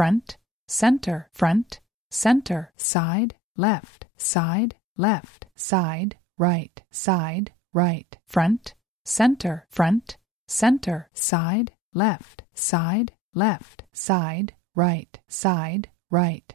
front, center, front, center, side, left, side, left, side, right, side, right, front, center, front, center, side, left, side, left, side, right, side, right,